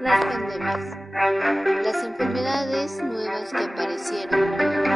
Las pandemias. Las enfermedades nuevas que aparecieron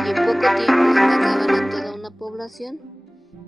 y en poco tiempo atacaban a toda una población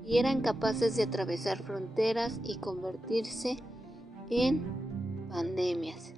y eran capaces de atravesar fronteras y convertirse en pandemias.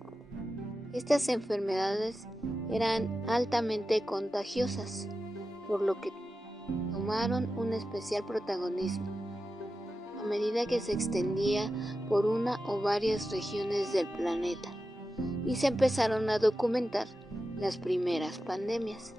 Estas enfermedades eran altamente contagiosas, por lo que tomaron un especial protagonismo a medida que se extendía por una o varias regiones del planeta y se empezaron a documentar las primeras pandemias.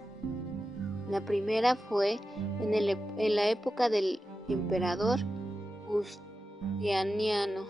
La primera fue en, la época del emperador Justiniano,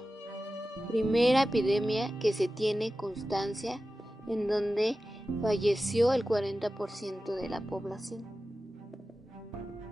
primera epidemia que se tiene constancia en donde falleció el 40% de la población.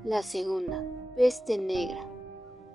La segunda, peste negra.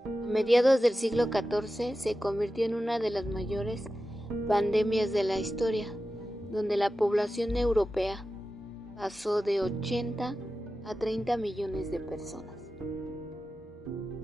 A mediados del siglo XIV se convirtió en una de las mayores pandemias de la historia, donde la población europea pasó de 80 a 30 millones de personas.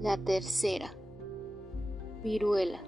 La tercera, viruela.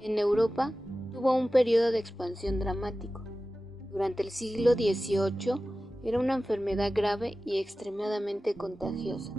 En Europa tuvo un periodo de expansión dramático. Durante el siglo XVIII era una enfermedad grave y extremadamente contagiosa,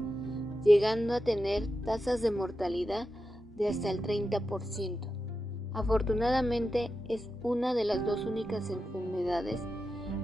llegando a tener tasas de mortalidad de hasta el 30%. Afortunadamente es una de las dos únicas enfermedades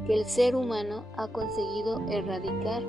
que el ser humano ha conseguido erradicar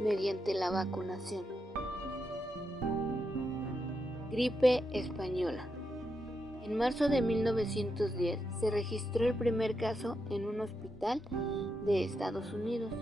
mediante la vacunación. Gripe española. En marzo de 1910 se registró el primer caso en un hospital de Estados Unidos.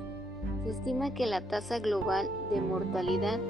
Se estima que la tasa global de mortalidad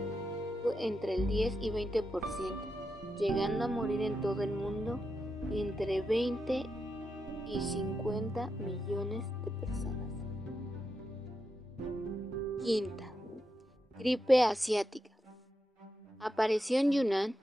entre el 10 y 20%, llegando a morir en todo el mundo entre 20 y 50 millones de personas. Quinta. Gripe asiática. Apareció en Yunnan,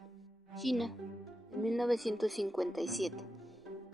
China, en 1957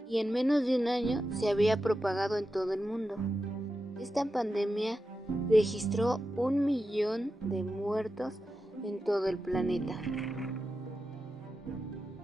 y en menos de un año se había propagado en todo el mundo. Esta pandemia registró un millón de muertos en todo el planeta.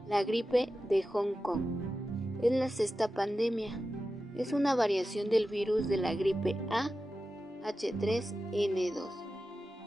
La gripe de Hong Kong es la sexta pandemia. Es una variación del virus de la gripe A H3N2.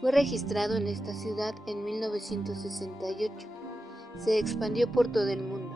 Fue registrado en esta ciudad en 1968 se expandió por todo el mundo.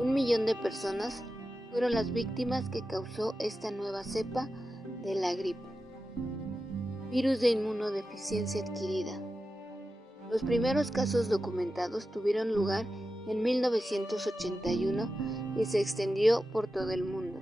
Un millón de personas fueron las víctimas que causó esta nueva cepa de la gripe. Virus de inmunodeficiencia adquirida. Los primeros casos documentados tuvieron lugar en 1981 y se extendió por todo el mundo.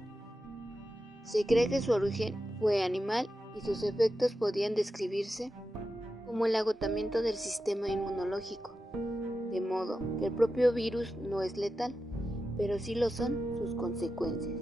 Se cree que su origen fue animal y sus efectos podían describirse como el agotamiento del sistema inmunológico, de modo que el propio virus no es letal, pero sí lo son sus consecuencias.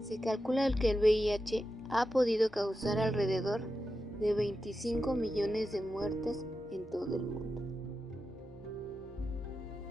Se calcula que el VIH ha podido causar alrededor de 25 millones de muertes en todo el mundo.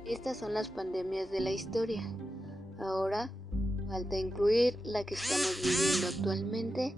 Estas son las pandemias de la historia. Ahora falta incluir la que estamos viviendo actualmente,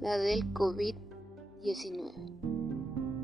la del COVID-19.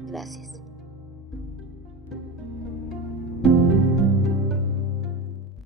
Gracias.